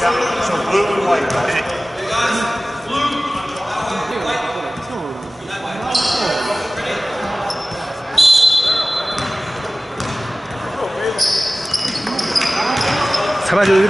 Yeah, so blue and white. Okay. 裁判觉得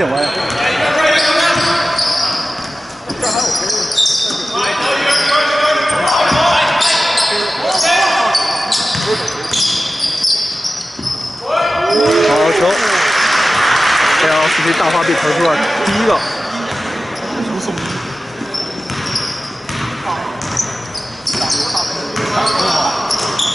大花臂投出了第一个。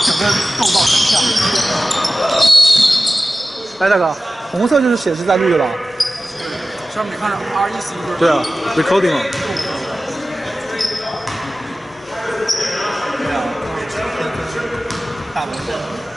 整个。哎，大哥，红色就是显示在录的吧？上面你看着 REC 对啊，recording 了。大门。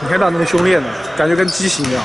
你看到那个胸链的，感觉跟畸形一样。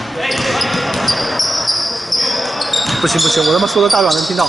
不行不行，我他妈说的大壮能听到。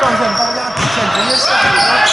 上线包夹底线直接下去，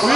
不用。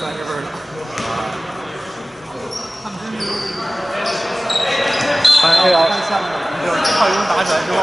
三十分了。哎呀，看下面的，就是快攻打起来之后，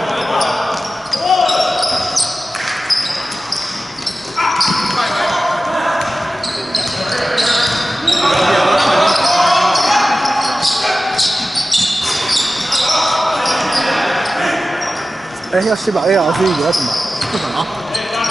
要是把 AR 追赢了怎么？不可能。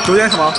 九点什么？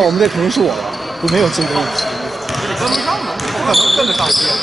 那我们这肯定是我了，我没有进攻。你跟不上呢。不可能跟得上别人。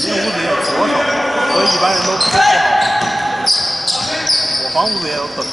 因为屋子也有左手，所以一般人都不好。我房屋子也有特殊，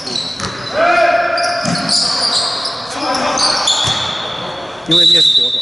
因为你也是左手。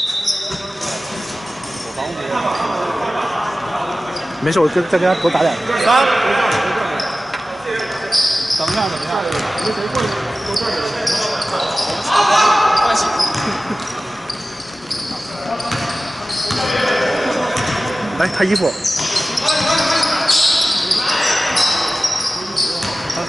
我房屋子也有。没事，我跟再跟他多打两个。三，等一下，等一下，来，他衣服。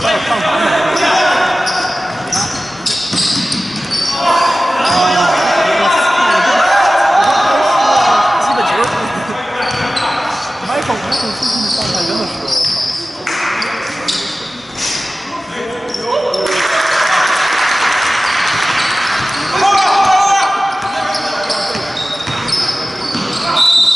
他有上场的。基本球。Michael，Michael 最近的状态真的是，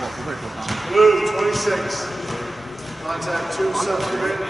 我不会说他。Blue 26. Contact two subs are in.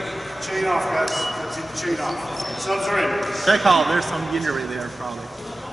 Chain off, guys. Let's get the chain off. Subs are in. Check out, there's some injury there probably.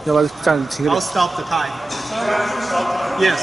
要不要站停个 I'll 表？stop the time. Yes.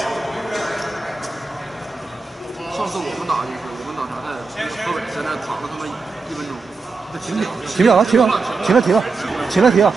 上次我们打就是我们打啥赛，河北在那躺了他妈一分钟。停表。停表了，停表了，停了，停了，停了，停了。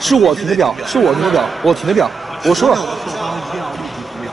是我停的表，是我停的表，我停的表。我说了，有的受伤一定要立即停表。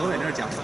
河北那是假的。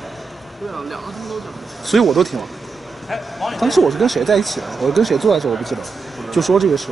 对啊，两个他们都讲。所以我都停了。当时我是跟谁在一起的？我跟谁坐在这？我不记得了。就说这个事。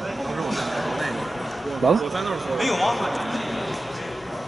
完了。没有啊。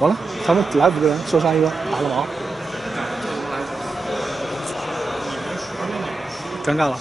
完了，他们来五个人，受伤一个，打个毛。尴尬了。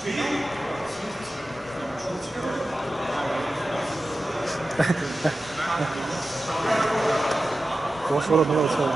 我说的没有错。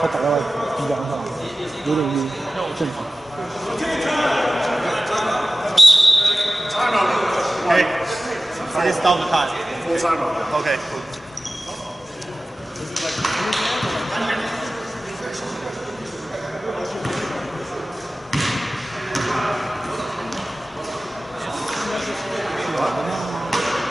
他打到了鼻梁上，有点晕，正常。Hey, already stop the time. Full time out. Okay.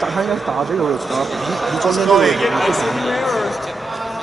他打他应该是打这个位置啊，不是中间这个位置。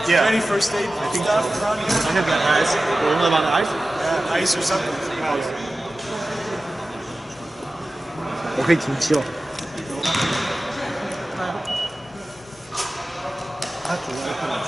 Yeah. Any first aid stuff around here? I have got ice. You know about the ice? Uh, ice or something? 我可以停机了。他主要是看到球。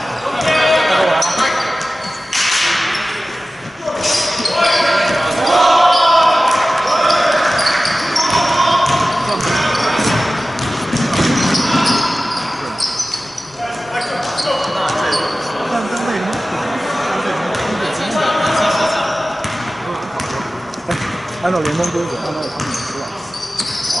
按照联盟规则，按照他们说的。啊？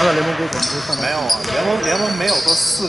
按照联盟规则，你可以上没有啊，联盟联盟没有说四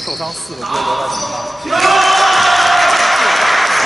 受伤四个规则该怎么办？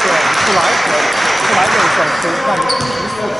对，你不来可以，不来就是算输，那你中途四个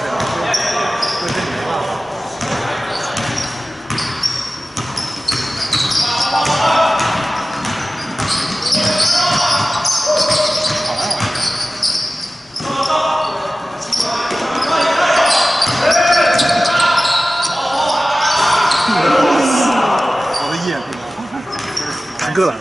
哥来了！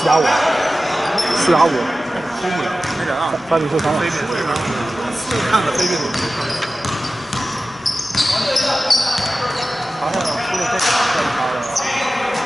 加！四打五，四打五。没人啊，发比受伤了。看个飞运动。好像出了这个算他的，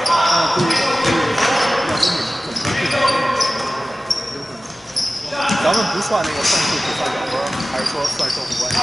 那对于对于要不你怎么去找咱们不算那个胜负，只算两分，还是说算胜负关系？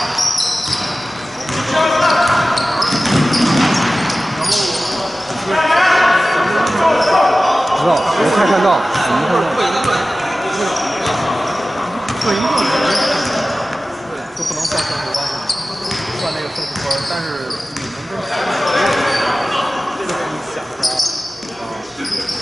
不知道，没太看到，没看到。对赢对就不能算胜负关系，算那个胜负分。但是你们跟台湾这个你想一下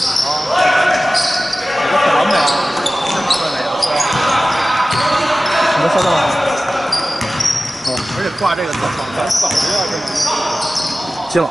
啊，啊，哪个很完美啊？这方面哪个说？什么刷到了？而且挂这个特爽，咱早就要这么。进了。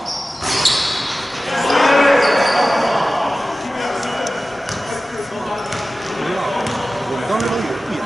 我们当时都以为不赢，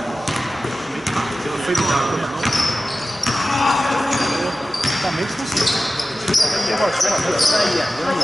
结果菲律宾根本都，但没出血，这块儿血管就在眼睛里，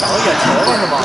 打到眼球了是吗？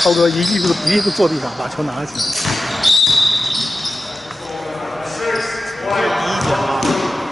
超哥一屁股一屁股坐地上，把球拿了起来。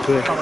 第一节吧，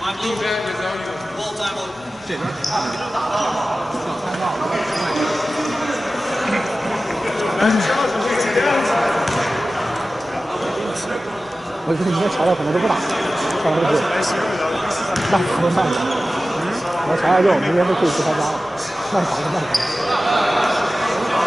我觉得你这查到可能都不打，上回是那可能慢点。我查下之后，明天就可以去他家了。慢房子慢房，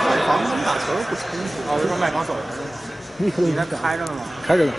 卖房怎么打球不成熟？哦，就说卖房走了。你可以你那开着呢吗？开着呢。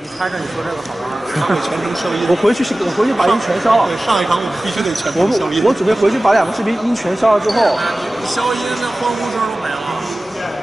你猜着，你说这个好吗？他会全程消音。我回去是，我回去把音全消了。对，上一场我们必须得全我程消音。我准备回去把两个视频音全消了之后，消音，那欢呼声都没了。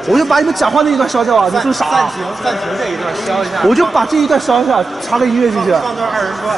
我就把你们讲话那一段消掉啊！你是不是傻啊？暂停，暂停这一段消一下。我就把这一段消一下，插个音乐进去。放段二人转，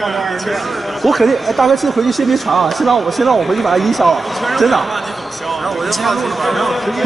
放段二人转。我肯定，哎，大哥，记得回去先别传啊，先让我先让我回去把它音消了，真的，你怎么消？然后我就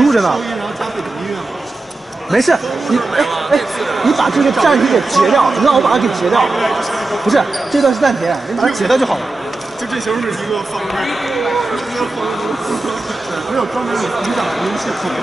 录着呢。消音，然后加背景音乐吗？没事，你哎哎，你把这个暂停给截掉，你让我把它给截掉。不是，这段是暂停，你把它截掉就好了。就这球是一个放开，一个放没有专门有抵挡音系统。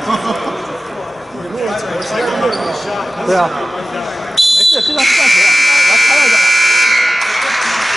对啊，没事，这段是暂停，把它擦掉就好。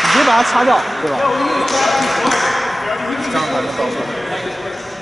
你直接把它擦掉，对吧？这样才能到手。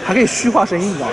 还可以虚化声音，你知道吗？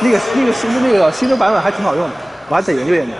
那个那个新的那个新的版本还挺好用的，我还得研究研究。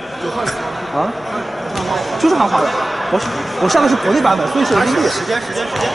啊？就是汉化的，我是我上的是国内版本，所以是有音律。时间，时间，时间。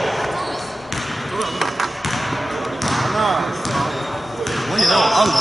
干嘛呢？我以为我按了。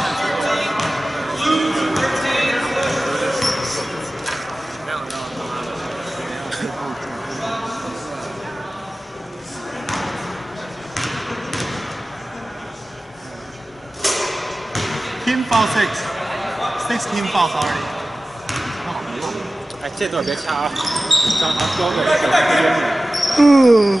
嗯，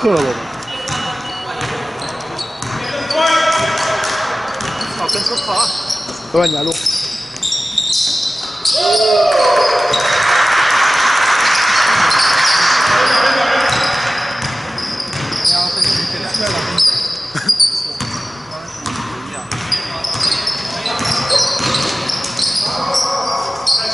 克了我。操，跟车跑啊！都让你来录。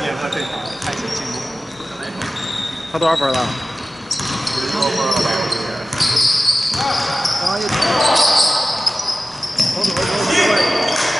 你也看这场开始进攻，他多少分了？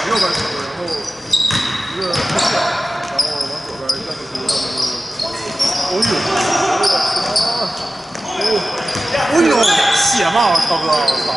右边走，然后一个然后往左边再一个，哦呦，哦呦，血帽，超哥，我操！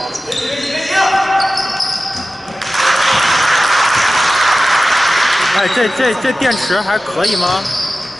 哎，这这这电池还可以吗？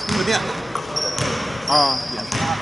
充个电，啊，也是他的。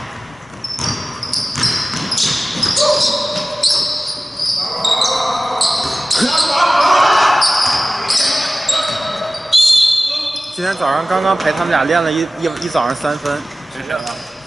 今天早上刚刚陪他们俩练了一一一早上三分，谁谁了？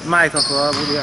麦克和吴迪。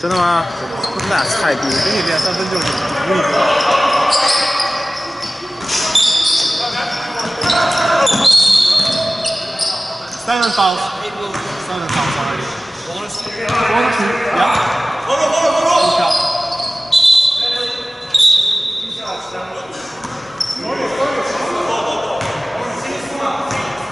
真的吗？他们俩菜逼。给你练三分就是无一33333，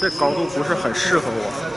这高度不是很适合我。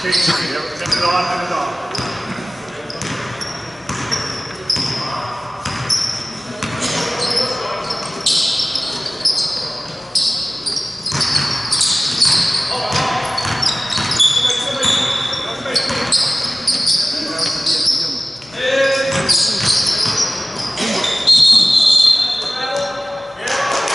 네. 네, 네.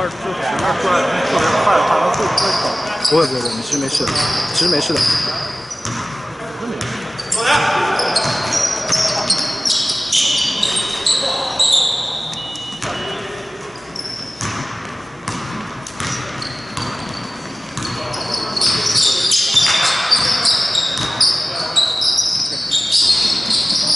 要是就前面出来特别快的话，他会不会走？不会不会不会，其实没事的，其实没事的。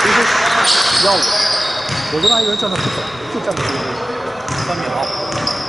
就是要我，我跟他一个人站在不走，就站在这个位置，三秒。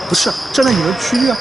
不是站在你们区域啊，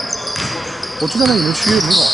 我就站在你们区域门口。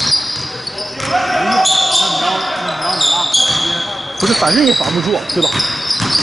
不是，反正也防不住，对吧？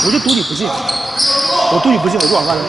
我就赌你不进，我赌你不进，我就往外扔。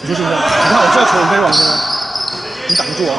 你说是不是？你看我这球，我跟你往这扔，你挡不住我。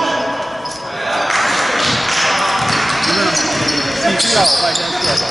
必须要有外线射手。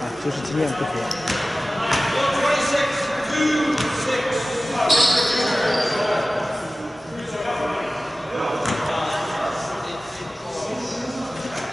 啊，就是经验不足。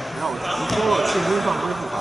你看我你说了，进攻犯规不罚。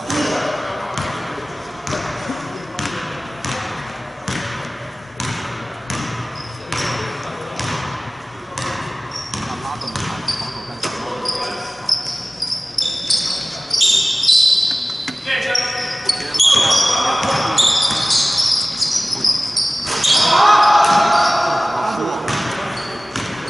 看他怎么看，防守看前锋。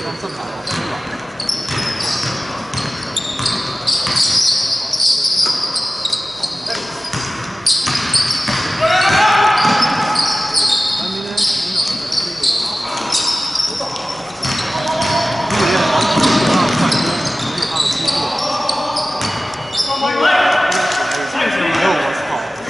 像这么打老输了。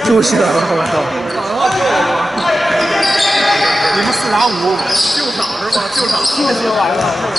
就是的，我操！你们四打五，救场是吗？救场就是完了。我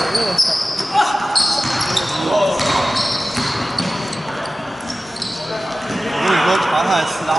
跟你说，淘汰四打五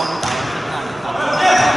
打完现在，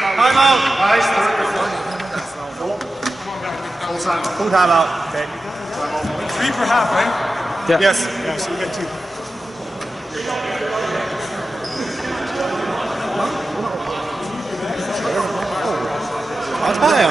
打完太棒 Guys, full time. Full time out. Okay. Three per half, right? Yeah. Yes. Yeah, so we get two. 淘汰啊！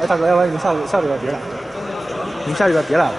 哎，大哥，要不然你们下下礼拜别来，你们下礼拜别来了。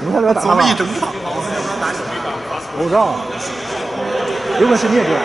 你们下礼拜打他吧走了一整场。我知道，有本事你也别来。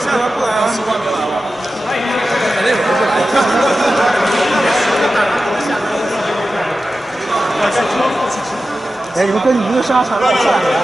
下边不来啊，习惯别来了。哎，你们跟你们跟沙场上下来了。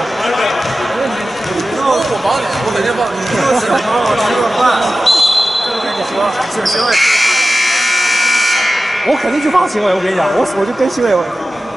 我帮你，我肯定帮你。你就请朋友吃个饭，就跟你说，请行为。我肯定去放新伟，我跟你讲，我我就跟新伟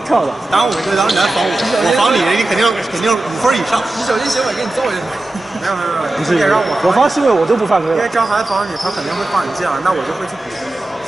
跳的。当然我对当时你来防我，我防你，你肯定肯定五分以上。你小心行为给你揍下去。没有没有没有，你得让我我防新伟，我就不犯规因为，张涵防你，他肯定会放你进来，那我就会去补，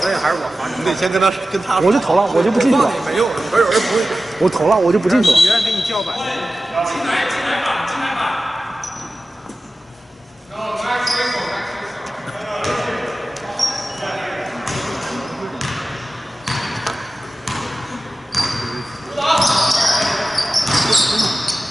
所以还是我防你。你得先跟他跟他说。我就投了，我就不进去了。没用，里边有人不会。我投了，我就不进去了。你愿意给你叫板。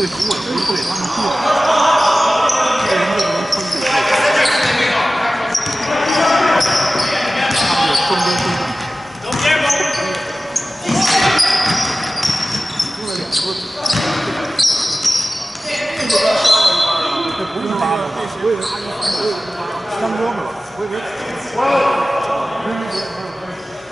对付我不会，他们会。这人就不能穿对付。他们有双边身份。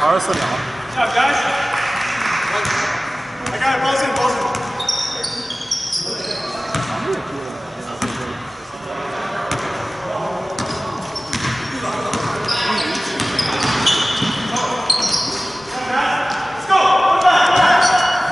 二十四秒。Good job, guys. I got it. Balls in, balls in.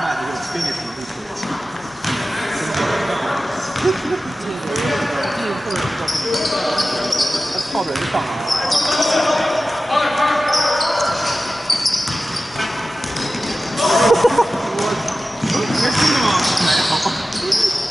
卖的就是吹那什么地方。他靠着人上来。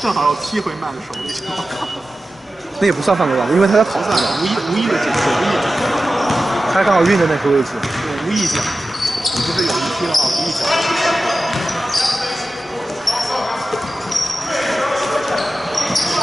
正好我踢回麦的手里，那也不算犯规吧，因为他在跑不算无意无意的进球，无意进球，他刚好运的那个位置。无意讲，你不是有一踢的话，无意讲。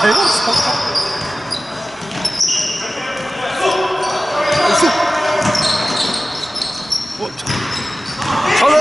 哎呦我操！我操！超哥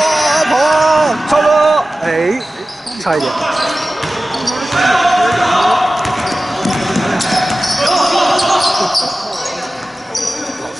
跑啊，超哥！哎，差一点。老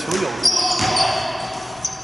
球有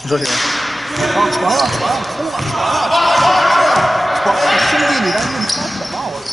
你说谁？啊，传了，传了，冲了，传了，传了，传了，兄弟，你在那穿什么？我操！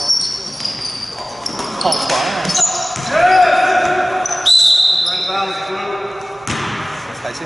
好传啊！踩线。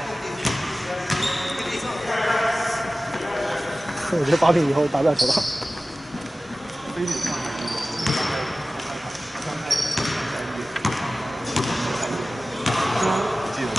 我觉得八比以后打不了球了。记得，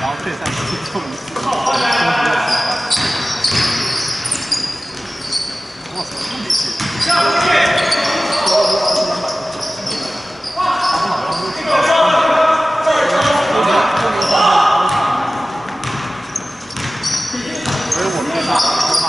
然后这赛季就一次，中途的我操，真没劲！所以我们这场都骂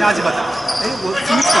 的，瞎鸡巴打！哎，我自己抢的，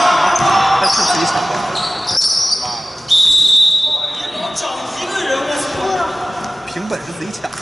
他是自己抢的。凭本事自己抢的。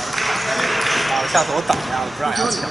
啊，下次我挡一下，我，不让人家抢。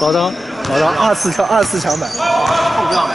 老张，老张二次抢二次抢板，后不要买。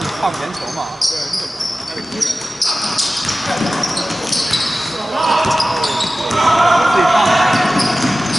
你看不连球嘛？对，你怎么还得过人？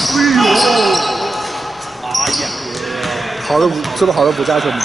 自己放。哎呦！哎呀！好的补，这么好的补加球吗？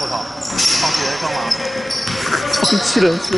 我操！放弃人生了。放弃人生。